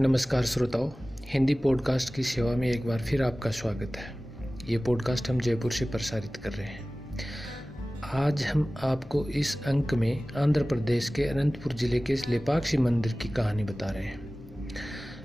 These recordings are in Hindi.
नमस्कार श्रोताओं, हिंदी पॉडकास्ट की सेवा में एक बार फिर आपका स्वागत है। ये पॉडकास्ट हम जयपुर से प्रसारित कर रहे हैं। आज हम आपको इस अंक में आंध्र प्रदेश के अनंतपुर ज़िले के लेपाक्षी मंदिर की कहानी बता रहे हैं।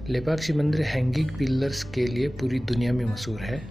लेपाक्षी मंदिर हैंगिंग पिलर्स के लिए पूरी दुनिया में मशहूर है।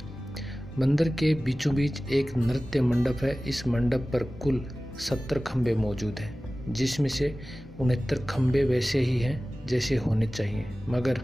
मंदिर के बीचों बीच एक नृत्य मंडप है। इस मंडप पर कुल सत्तर खंबे मौजूद हैं। जिसमें से उनहत्तर खंबे वैसे ही हैं जैसे होने चाहिए मगर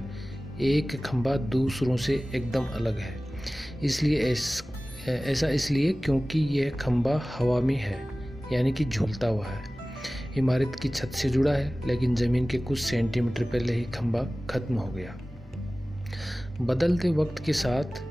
एक खंबा दूसरों से एकदम अलग है। इसलिए ऐस, ऐसा इसलिए क्योंकि यह खंबा हवा में है यानी कि झूलता हुआ है। इमारत की छत से जुड़ा है लेकिन ज़मीन के कुछ सेंटीमीटर पहले ही खंबा खत्म हो गया। बदलते वक्त के साथ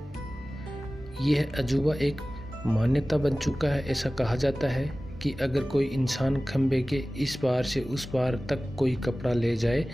यह अजूबा एक मान्यता बन चुका है ऐसा कहा जाता है। कि अगर कोई इंसान खंबे के इस पार से उस पार तक कोई कपड़ा ले जाए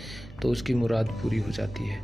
तो उसकी मुराद पूरी हो जाती है।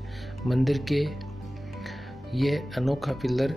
मंदिर के यह अनोखा पिलर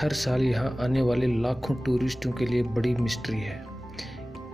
हर साल यहाँ आने वाले लाखों टूरिस्टों के लिए बड़ी मिस्ट्री है।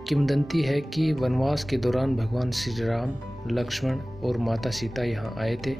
किमदंती है कि वनवास के दौरान भगवान श्री राम लक्ष्मण और माता सीता यहाँ आए थे।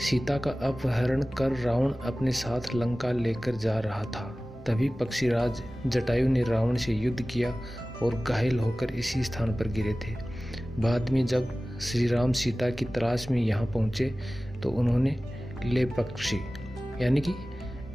सीता का अपहरण कर रावण अपने साथ लंका लेकर जा रहा था। तभी पक्षीराज जटायु ने रावण से युद्ध किया और घायल होकर इसी स्थान पर गिरे थे। बाद में जब श्री राम सीता की तलाश में यहाँ पहुँचे तो उन्होंने ले पक्षी यानी कि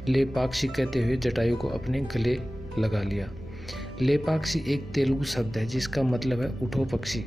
लेपाक्षी कहते हुए जटायु को अपने गले लगा लिया। लेपाक्षी एक तेलुगु शब्द है, जिसका मतलब है उठो पक्षी।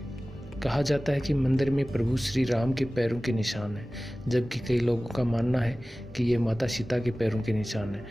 कहा जाता है कि मंदिर में प्रभु श्री राम के पैरों के निशान हैं, जबकि कई लोगों का मानना है कि ये माता सीता के पैरों के निशान हैं।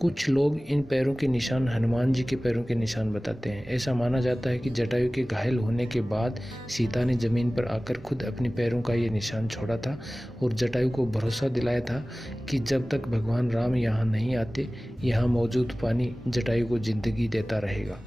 कुछ लोग इन पैरों के निशान हनुमान जी के पैरों के निशान बताते हैं। ऐसा माना जाता है कि जटायु के घायल होने के बाद सीता ने ज़मीन पर आकर खुद अपने पैरों का ये निशान छोड़ा था और जटायु को भरोसा दिलाया था कि जब तक भगवान राम यहाँ नहीं आते, यहाँ मौजूद पानी जटायु को ज़िंदगी देता रहेगा।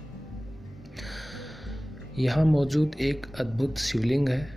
यहाँ मौजूद एक अद्भुत शिवलिंग है।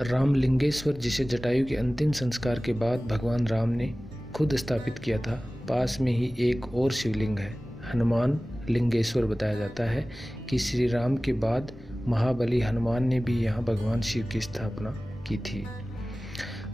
रामलिंगेश्वर, जिसे जटायु के अंतिम संस्कार के बाद भगवान राम ने खुद स्थापित किया था। पास में ही एक और शिवलिंग है। हनुमान लिंगेश्वर बताया जाता है कि श्री राम के बाद महाबली हनुमान ने भी यहाँ भगवान शिव की स्थापना की थी।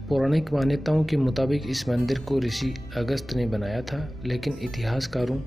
पौराणिक मान्यताओं के मुताबिक इस मंदिर को ऋषि अगस्त ने बनाया था, लेकिन इतिहासकारों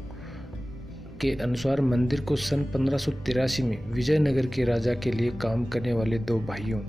के अनुसार मंदिर को सन पंद्रह में विजयनगर के राजा के लिए काम करने वाले दो भाइयों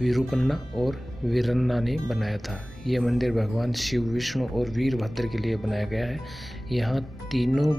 वीरूपन्ना और वीरन्ना ने बनाया था। यह मंदिर भगवान शिव, विष्णु और वीरभद्र के लिए बनाया गया है। यहाँ तीनों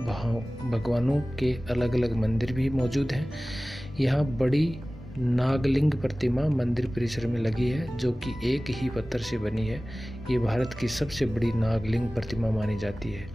भगवानों के अलग अलग मंदिर भी मौजूद हैं। यहाँ बड़ी नागलिंग प्रतिमा मंदिर परिसर में लगी है, जो कि एक ही पत्थर से बनी है। ये भारत की सबसे बड़ी नागलिंग प्रतिमा मानी जाती है।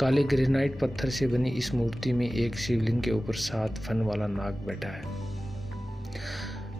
काले ग्रेनाइट पत्थर से बनी इस मूर्ति में एक शिवलिंग के ऊपर सात फन वाला नाग बैठा है।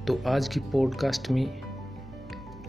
तो आज की पॉडकास्ट में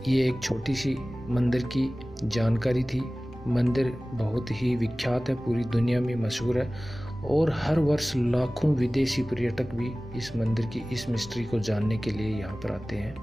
ये एक छोटी सी मंदिर की जानकारी थी। मंदिर बहुत ही विख्यात है, पूरी दुनिया में मशहूर है और हर वर्ष लाखों विदेशी पर्यटक भी इस मंदिर की, इस मिस्ट्री को जानने के लिए यहाँ पर आते हैं।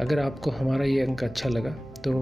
अगर आपको हमारा ये अंक अच्छा लगा तो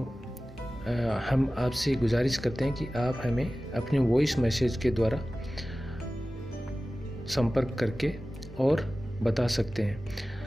हम आपसे गुजारिश करते हैं कि आप हमें अपने वॉइस मैसेज के द्वारा संपर्क करके और बता सकते हैं।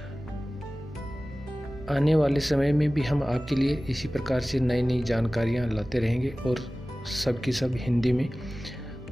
आने वाले समय में भी हम आपके लिए इसी प्रकार से नई नई जानकारियाँ लाते रहेंगे और सब की सब हिंदी में।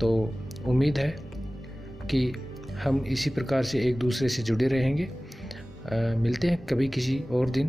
तो उम्मीद है कि हम इसी प्रकार से एक दूसरे से जुड़े रहेंगे। आ, मिलते हैं कभी किसी और दिन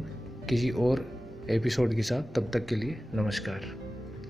किसी और एपिसोड के साथ। तब तक के लिए नमस्कार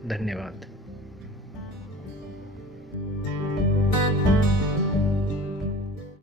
धन्यवाद।